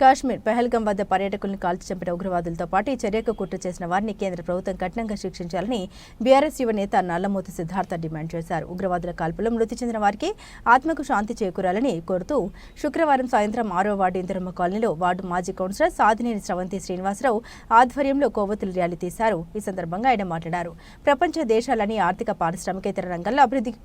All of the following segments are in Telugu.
కాశ్మీర్ పెహల్గం వద్ద పర్యాటకులను కాల్చి చంపిన ఉగ్రవాదులతో పాటు ఈ చర్యకు కుట్ర చేసిన వారిని కేంద్ర ప్రభుత్వం కఠినంగా శిక్షించాలని బీఆర్ఎస్ యువ నేత నల్లమూతి సిద్ధార్థ డిమాండ్ చేశారు. ఉగ్రవాదుల కాల్పులో మృతి చెందిన వారికి ఆత్మకు శాంతి చేకూరాలని కోరుతూ శుక్రవారం సాయంత్రం ఆరో వార్డు ఇంద్రమ్మ కాలనీలో వార్డు మాజీ కౌన్సిలర్ సాధినేని స్రవంతి శ్రీనివాసరావు ఆధ్వర్యంలో కొవ్వొత్తుల ర్యాలీ తీశారు. ఈ సందర్భంగా ఆయన మాట్లాడారు. ప్రపంచ దేశాలని ఆర్థిక పారిశ్రామికేతర రంగంలో అభివృద్ధికి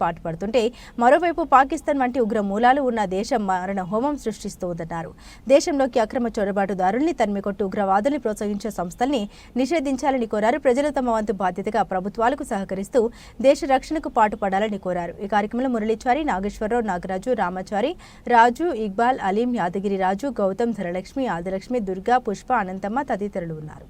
పాటుపడుతుంటే మరోవైపు పాకిస్తాన్ వంటి ఉగ్ర మూలాలు ఉన్న దేశం మరణ హోమం సృష్టిస్తోందన్నారు. దేశంలోకి అక్రమ చొరబాటుదారుల్ని తరిమికొట్టు ఉగ్రవాదుల్ని ప్రోత్సహించే సంస్థల్ని నిషేధించాలని కోరారు. ప్రజలు తమ వంతు బాధ్యతగా ప్రభుత్వాలకు సహకరిస్తూ దేశ రక్షణకు పాటుపడాలని కోరారు. ఈ కార్యక్రమంలో మురళీచారి నాగేశ్వరరావు నాగరాజు రామాచారి రాజు ఇక్బాల్ అలీం యాదగిరి రాజు గౌతమ్ ధరలక్ష్మి ఆదిలక్ష్మి దుర్గా పుష్ప అనంతమ్మ తదితరులు ఉన్నారు.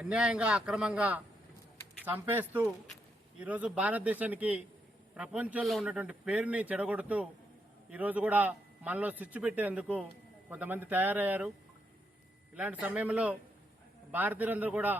అన్యాయంగా అక్రమంగా చంపేస్తూ ఈరోజు భారతదేశానికి ప్రపంచంలో ఉన్నటువంటి పేరుని చెడగొడుతూ ఈరోజు కూడా మనలో స్విచ్ పెట్టేందుకు కొంతమంది తయారయ్యారు. ఇలాంటి సమయంలో భారతీయులందరూ కూడా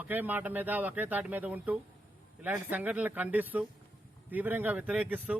ఒకే మాట మీద ఒకే తాటి మీద ఉంటూ ఇలాంటి సంఘటనలు ఖండిస్తూ తీవ్రంగా వ్యతిరేకిస్తూ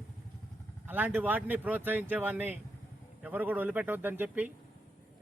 అలాంటి వాటిని ప్రోత్సహించే వాడిని ఎవరు కూడా వదిలిపెట్టవద్దని చెప్పి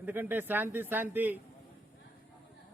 ఎందుకంటే శాంతి శాంతి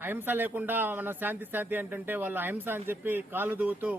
అహింస లేకుండా మన శాంతి శాంతి ఏంటంటే వాళ్ళు అహింస అని చెప్పి కాలు దూవుతూ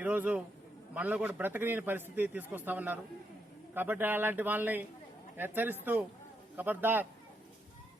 ఈరోజు మనలో కూడా బ్రతకలేని పరిస్థితి తీసుకొస్తా కాబట్టి అలాంటి వాళ్ళని హెచ్చరిస్తూ ఖబర్దార్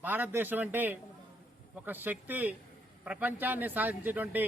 భారతదేశం అంటే ఒక శక్తి ప్రపంచాన్ని సాధించేటువంటి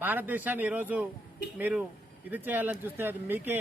భారతదేశాన్ని ఈరోజు మీరు ఇది చేయాలని చూస్తే అది మీకే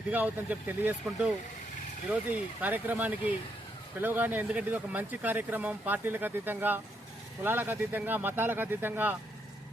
ఇదిగా అవుతుందని చెప్పి తెలియజేసుకుంటూ ఈరోజు ఈ కార్యక్రమానికి పిలవగానే ఎందుకంటే ఇది ఒక మంచి కార్యక్రమం పార్టీలకు అతీతంగా కులాలకు అతీతంగా మతాలకు అతీతంగా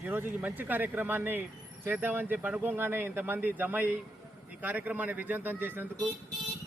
ఈరోజు ఈ మంచి కార్యక్రమాన్ని చేద్దామని చెప్పి అనుకోగానే ఇంతమంది జమ ఈ కార్యక్రమాన్ని విజయవంతం చేసినందుకు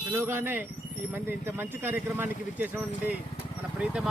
పిలువగానే ఈ మంది ఇంత మంచి కార్యక్రమానికి విచ్చేసినటువంటి మన ప్రీతమ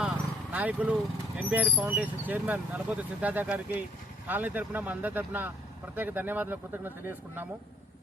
నాయకులు NBR foundation chairman Nalabhothi Siddhartha గారికి కాలనీ తరపున మన అందరి తరపున ప్రత్యేక ధన్యవాదాలు కృతజ్ఞత తెలియజేసుకున్నాము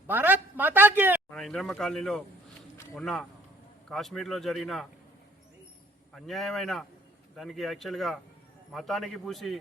భారత్ మాతాకి! మన ఇంద్రమ్మ కాలనీలో ఉన్న కాశ్మీర్లో జరిగిన అన్యాయమైన దానికి యాక్చువల్గా మతానికి పూసి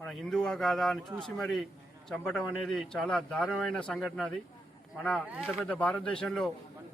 మన హిందువా కాదా అని చూసి మరి చంపటం అనేది చాలా దారుణమైన సంఘటన అది. మన ఇంత పెద్ద భారతదేశంలో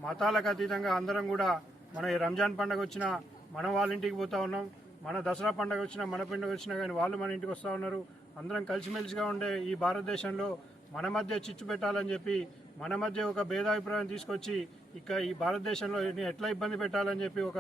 మతాలకు అతీతంగా అందరం కూడా మన ఈ రంజాన్ పండుగ వచ్చినా మనం వాళ్ళ ఇంటికి పోతా ఉన్నాం. మన దసరా పండుగ వచ్చినా మన పండుగ వచ్చినా కానీ వాళ్ళు మన ఇంటికి వస్తూ ఉన్నారు. అందరం కలిసిమెలిసిగా ఉండే ఈ భారతదేశంలో మన మధ్య చిచ్చు పెట్టాలని చెప్పి మన మధ్య ఒక భేదాభిప్రాయం తీసుకొచ్చి ఇక ఈ భారతదేశంలో ఎట్లా ఇబ్బంది పెట్టాలని చెప్పి ఒక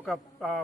ఒక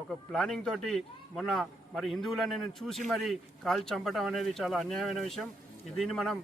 ఒక ప్లానింగ్ తోటి మొన్న మరి హిందువులని నేను చూసి మరి కాల్చి చంపటం అనేది చాలా అన్యాయమైన విషయం. దీన్ని మనం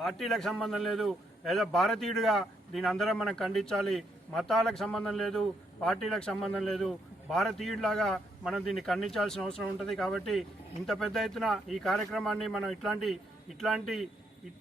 పార్టీలకు సంబంధం లేదు. లేదా భారతీయుడిగా దీని అందరం మనం ఖండించాలి. మతాలకు సంబంధం లేదు పార్టీలకు సంబంధం లేదు. భారతీయుడిలాగా మనం దీన్ని ఖండించాల్సిన అవసరం ఉంటుంది కాబట్టి ఇంత పెద్ద ఎత్తున ఈ కార్యక్రమాన్ని మనం ఇట్లాంటి ఇట్లాంటి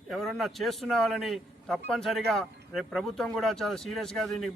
ఎవరన్నా చేస్తున్న వాళ్ళని తప్పనిసరిగా రేపు ప్రభుత్వం కూడా చాలా సీరియస్గా దీన్ని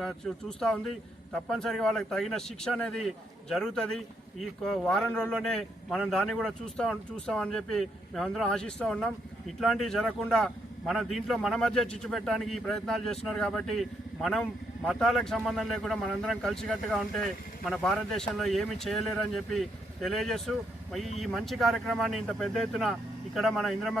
చూ- చూస్తూ ఉంది. తప్పనిసరిగా వాళ్ళకి తగిన శిక్ష అనేది జరుగుతుంది. ఈ వారం రోజుల్లోనే మనం దాన్ని కూడా చూస్తా చూస్తామని చెప్పి మేమందరం ఆశిస్తూ ఉన్నాం. ఇట్లాంటివి జరగకుండా మన దీంట్లో మన మధ్య చిచ్చు పెట్టడానికి ఈ ప్రయత్నాలు చేస్తున్నారు కాబట్టి మనం మతాలకు సంబంధం లేకుండా మనందరం కలిసికట్టుగా ఉంటే మన భారతదేశంలో ఏమీ చేయలేరని చెప్పి తెలియజేస్తూ ఈ ఈ మంచి కార్యక్రమాన్ని ఇంత పెద్ద ఎత్తున ఇక్కడ మన ఇంద్రమ్మ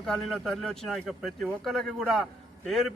కాలనీలో తరలి వచ్చిన ఇక ప్రతి ఒక్కరికి కూడా పేరు